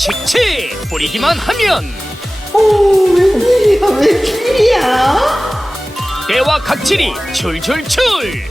칙칙 뿌리기만 하면. 오, 웬일이야, 웬일이야? 때와 각질이 줄줄줄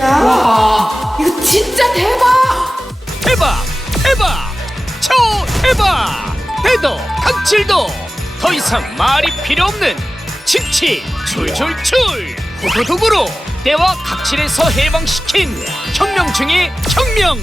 와, 이거 진짜 대박! 대박 대박. 초 대박. 때도 각질도 더 이상 말이 필요 없는 칙칙 줄줄줄 후두둑으로 때와 각질에서 해방시킨 혁명 중의 혁명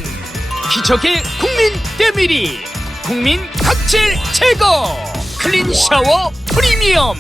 기적의 국민 때밀이 국민 각질 제거. 클린 샤워 프리미엄.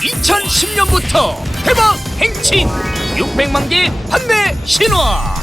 2010년부터 대박 행진 600만 개 판매 신화.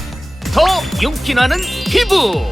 더 윤기 나는 피부.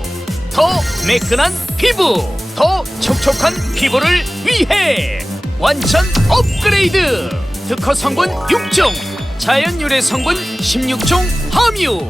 더 매끈한 피부. 더 촉촉한 피부를 위해 완전 업그레이드. 특허 성분 6종. 자연 유래 성분 16종 함유.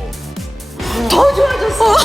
더 좋아졌어!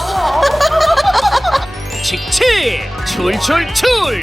줄줄줄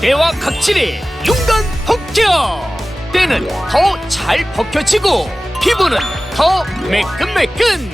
때와 각질의 윤간 폭격. 때는 더 잘 벗겨지고 피부는 더 매끈매끈.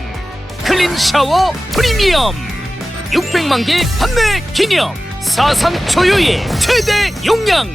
클린 샤워 프리미엄. 600만 개 판매 기념. 사상 초유의 최대 용량.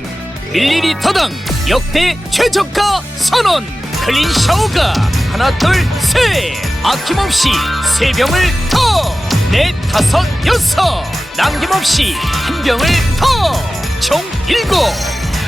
밀리리터당 역대 최저가 선언 클린 샤워가 하나 둘셋. 아낌없이 세 병을 더네 다섯 여섯 남김없이 한 병을 더총 일곱!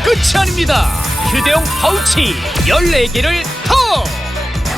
끝이 아닙니다. 휴대용 파우치 14개를 더!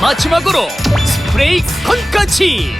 마지막으로 스프레이 건까지!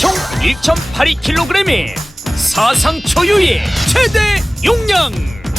총 1.82kg의 사상 초유의 최대 용량!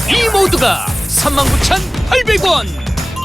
이 모두가 39,800원!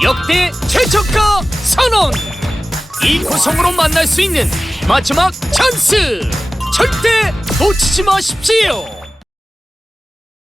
역대 최저가 선언! 이 구성으로 만날 수 있는 마지막 찬스! 절대 놓치지 마십시오